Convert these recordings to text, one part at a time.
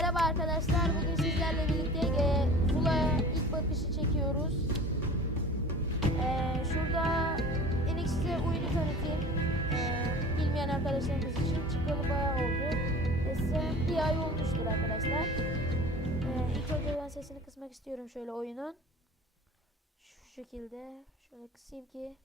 Merhaba arkadaşlar. Bugün sizlerle birlikte e, Zula'ya ilk bakışı çekiyoruz. E, şurada size oyunu tanıtayım. E, bilmeyen arkadaşlarımız için çıkalı bayağı oldu. Desem bir ay olmuştur arkadaşlar. E, ilk önce ben sesini kısmak istiyorum şöyle oyunun. Şu şekilde şöyle kısayım ki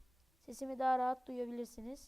sesimi daha rahat duyabilirsiniz.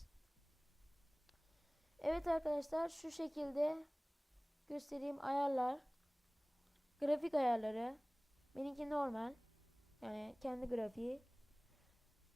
Evet arkadaşlar şu şekilde göstereyim ayarlar. Grafik ayarları. Benimki normal. Yani kendi grafiği.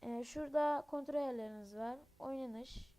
Ee, şurada kontrol ayarlarınız var. Oynanış.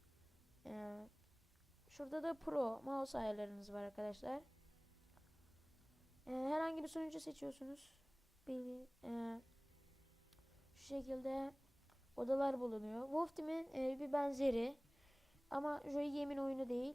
Ee, şurada da pro mouse ayarlarınız var arkadaşlar. Ee, herhangi bir sunucu seçiyorsunuz. Bir, e, şu şekilde odalar bulunuyor. Wolf Team'in e, bir benzeri. Ama Joy Game'in oyunu değil.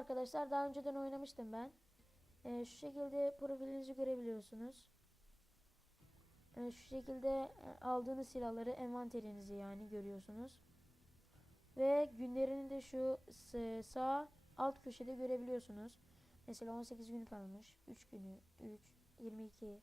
Arkadaşlar. Daha önceden oynamıştım ben. Ee, şu şekilde profilinizi görebiliyorsunuz. Ee, şu şekilde e, aldığınız silahları envanterinizi yani görüyorsunuz. Ve günlerini de şu sağ alt köşede görebiliyorsunuz. Mesela 18 gün kalmış. 3 günü, 3, 22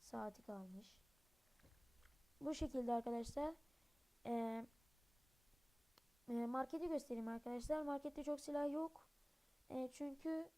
saati kalmış. Bu şekilde arkadaşlar. Eee e, marketi göstereyim arkadaşlar. Markette çok silah yok. E, çünkü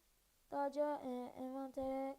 dağca e, envantere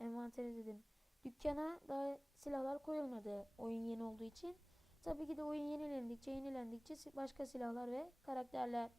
envantere dedim. Dükkana daha silahlar koyulmadı oyun yeni olduğu için. Tabii ki de oyun yenilendikçe yenilendikçe başka silahlar ve karakterler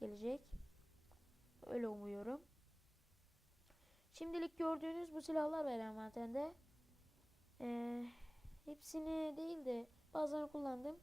gelecek. Öyle umuyorum. Şimdilik gördüğünüz bu silahlar var envanterde. E, hepsini değil de bazılarını kullandım.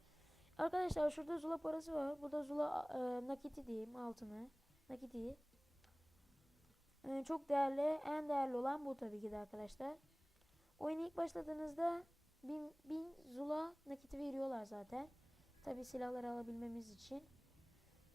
Arkadaşlar şurada Zula parası var. Burada Zula e, nakiti diyeyim altını. Nakiti. E, çok değerli. En değerli olan bu tabii ki de arkadaşlar. Oyuna ilk başladığınızda 1000 bin Zula nakiti veriyorlar zaten. Tabii silahları alabilmemiz için.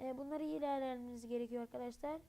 E, bunları iyi ilerlemeniz gerekiyor arkadaşlar.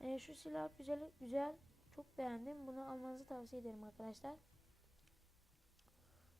E, şu silah güzel güzel. Çok beğendim. Bunu almanızı tavsiye ederim arkadaşlar.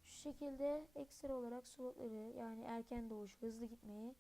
Şu şekilde ekstra olarak slotları yani erken doğuş, hızlı gitmeyi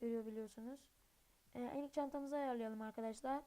görüyor biliyorsunuz. Ee, ilk çantamızı ayarlayalım arkadaşlar.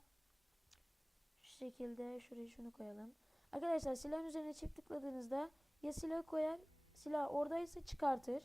Şu şekilde şuraya şunu koyalım. Arkadaşlar silahın üzerine çift tıkladığınızda ya silah koyar, silah oradaysa çıkartır.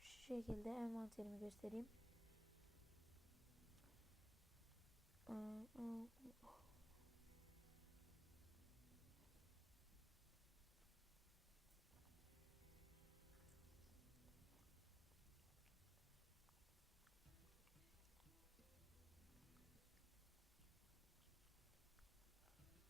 Şu şekilde envanterimi göstereyim.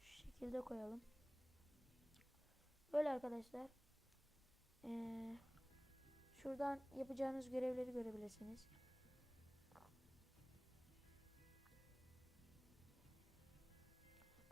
Şu şekilde koyalım. Böyle arkadaşlar. Ee, şuradan yapacağınız görevleri görebilirsiniz.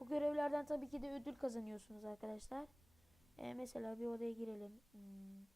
Bu görevlerden tabii ki de ödül kazanıyorsunuz arkadaşlar. Ee, mesela bir odaya girelim. Hmm.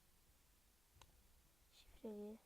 Şifreli.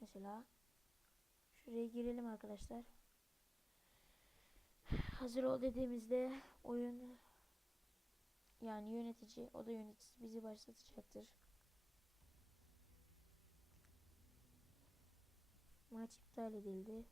Mesela şuraya girelim arkadaşlar. Hazır ol dediğimizde oyun yani yönetici, oda yöneticisi bizi başlatacaktır. Maç iptal edildi.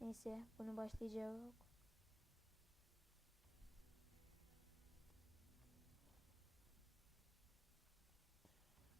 Neyse, bunun başlayacağı yok.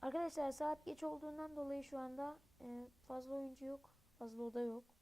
Arkadaşlar saat geç olduğundan dolayı şu anda e, fazla oyuncu yok, fazla oda yok.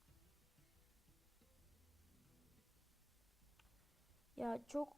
Ya çok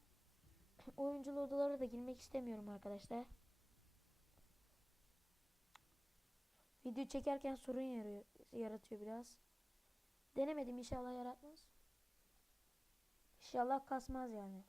oyunculu odalara da girmek istemiyorum arkadaşlar. Video çekerken sorun yarıyor, yaratıyor biraz. Denemedim inşallah yaratmaz. İnşallah kasmaz yani.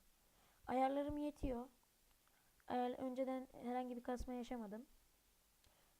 Ayarlarım yetiyor. Ayar, önceden herhangi bir kasma yaşamadım.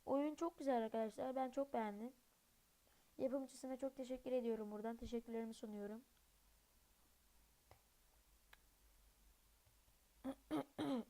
Oyun çok güzel arkadaşlar. Ben çok beğendim. Yapımcısına çok teşekkür ediyorum buradan. Teşekkürlerimi sunuyorum.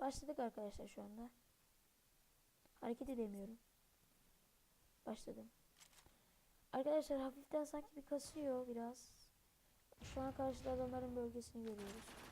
Başladık arkadaşlar şu anda. Hareket edemiyorum. Başladım. Arkadaşlar hafiften sanki bir kasıyor biraz. Şu an karşıda adamların bölgesini görüyoruz.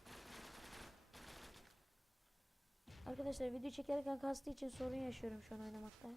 Arkadaşlar video çekerken kastığı için sorun yaşıyorum şu an oynamakta.